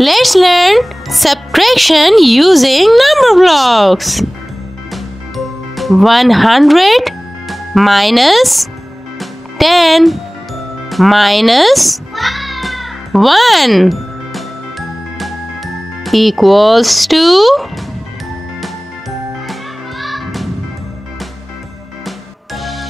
Let's learn subtraction using Numberblocks. 100 minus 10 minus 1 equals to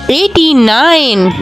Eighty-nine.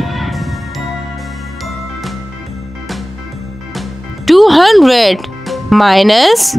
Two hundred minus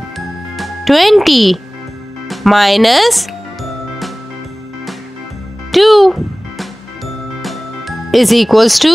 twenty minus two is equals to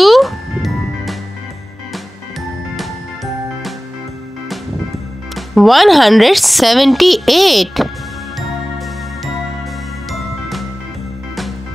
one hundred seventy-eight.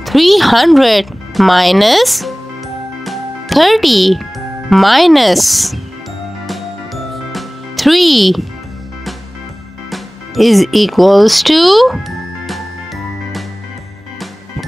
Three hundred minus 30 minus 3 is equals to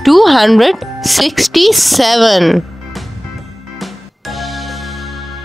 267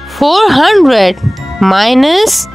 400 minus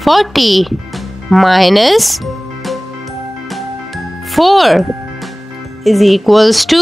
40 minus 4 is equals to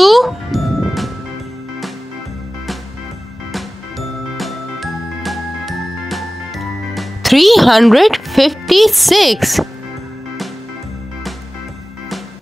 356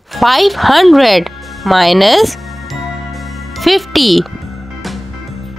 500 minus 50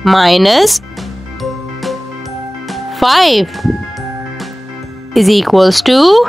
minus 5 is equals to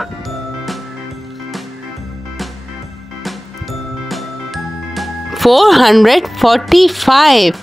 445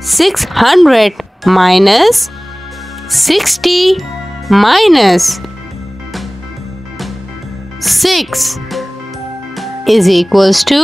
600 minus 60 minus 6 is equals to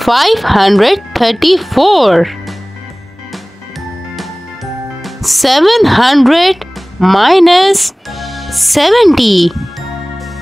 534 700 minus 70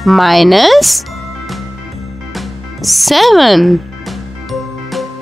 minus 7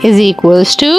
is equals to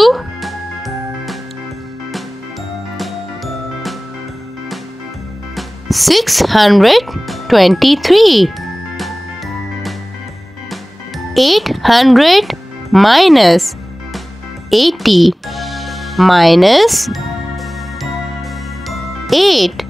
Six hundred twenty-three. Eight hundred minus eighty minus eight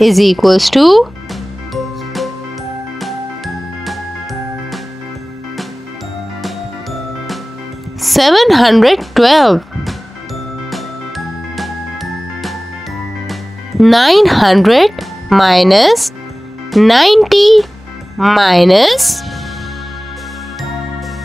is equals to 712 900 minus 90 minus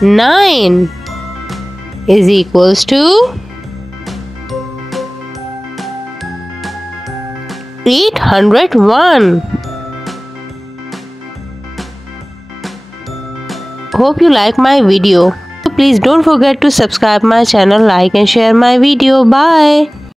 9 is equals to 801 hope you like my video please don't forget to subscribe my channel like and share my video. Bye